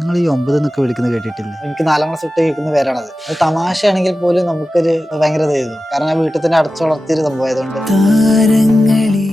നിങ്ങൾ ഈ ഒമ്പത് എന്നൊക്കെ വിളിക്കുന്നത് കേട്ടിട്ടില്ലേ? എനിക്ക് നാലാം ക്ലാസ് തൊട്ട് കേൾക്കുന്ന പേരാണത്. അത് തമാശയാണെങ്കിൽ പോലും നമുക്കൊരു ഭയങ്കര ചെയ്തു. കാരണം ഞാൻ വീട്ടിൽ തന്നെ അടച്ചു വളർത്തിയൊരു സംഭവം ആയതുകൊണ്ട്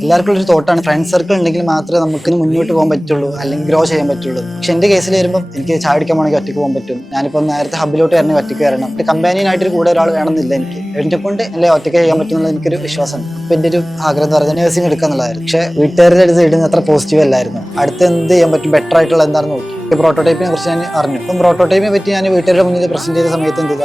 എല്ലാവർക്കും ഒരു തോട്ടാണ്. ഫ്രണ്ട് സർക്കിൾ ഉണ്ടെങ്കിൽ മാത്രമേ നമുക്ക് മുന്നോട്ട് പോകാൻ പറ്റുള്ളൂ. അല്ലെങ്കിൽ ഗ്രോ ചെയ്യാൻ പറ്റുള്ളൂ. പക്ഷെ എന്റെ കേസിൽ വരുമ്പോൾ എനിക്ക് ചായ അടിക്കാൻ പോകണമെങ്കിൽ ഒറ്റയ്ക്ക് പോകാൻ പറ്റും. ഞാനിപ്പോൾ നേരത്തെ ഹബിലോട്ട് വരണമെങ്കിൽ ഒറ്റയ്ക്ക് വരണം. കമ്പാനിയൻ ആയിട്ട് കൂടെ ഒരാൾ വേണമെന്നില്ല എനിക്ക്. എന്നെ കൊണ്ട് എല്ലാം ഒറ്റയ്ക്ക് ചെയ്യാൻ പറ്റുന്നുള്ള എനിക്കൊരു വിശ്വാസമുണ്ട് അപ്പൊ എന്റെ ഒരു ആഗ്രഹം എന്ന് നേഴ്സിംഗ് നഴ്സിംഗ് എടുക്കാന്നുള്ളതായിരുന്നു. പക്ഷെ വീട്ടുകാരുടെ അടുത്ത് ഇടുന്ന അത്ര പോസിറ്റീവ് അല്ലായിരുന്നു. അടുത്ത് എന്ത് ചെയ്യാൻ പറ്റും? ബെറ്റർ ആയിട്ടുള്ള എന്താണെന്ന് നോക്കി. പ്രോട്ടോടൈപ്പിനെ കുറിച്ച് ഞാൻ അറിഞ്ഞു. അപ്പം പ്രോട്ടോടൈപ്പിനെ പറ്റി ഞാൻ വീട്ടുകാരുടെ മുന്നിൽ പ്രസന്റ് ചെയ്ത സമയത്ത് എന്ത്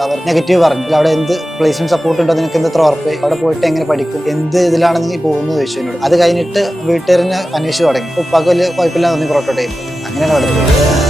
അവർ നെഗറ്റീവ് പറഞ്ഞു. അവിടെ എന്ത് പ്ലേസ്മെന്റ് സപ്പോർട്ട് ഉണ്ടോ? നിനക്ക് എന്ത് ഉറപ്പ് അവിടെ പോയിട്ട് എങ്ങനെ പഠിക്കും? എന്ത് ഇതിലാണ് നീ പോകുന്നത് ചോദിച്ചു എന്നോട്. അത് കഴിഞ്ഞിട്ട് വീട്ടുകാരനെ അന്വേഷിച്ച് തുടങ്ങി. ഉപ്പാക്ക് വലിയ കുഴപ്പമില്ല തോന്നി പ്രോട്ടോടൈപ്പ് അങ്ങനെയാണ് പഠിച്ചത്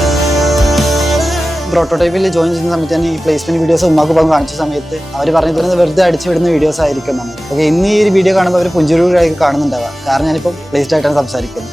പ്രോട്ടോടൈപ്പിൽ ജോയിൻ ചെയ്യുന്ന സമയത്ത് ഈ പ്ലേസ്മെന്റ് വീഡിയോസ് ഉമ്മാക്ക് പോകാൻ കാണിച്ച സമയത്ത് അവർ പറഞ്ഞു തരുന്നത് വെറുതെ അടിച്ചു വിടുന്ന വീഡിയോസ് ആയിരിക്കും നമ്മൾ ഓക്കെ ഇന്ന് ഈ ഒരു വീഡിയോ കാണുമ്പോൾ അവർ പുഞ്ചിരി കാണുന്നുണ്ടാവാം. കാരണം ഞാനിപ്പോൾ പ്ലേസ്ഡ് ആയിട്ടാണ് സംസാരിക്കുന്നത്.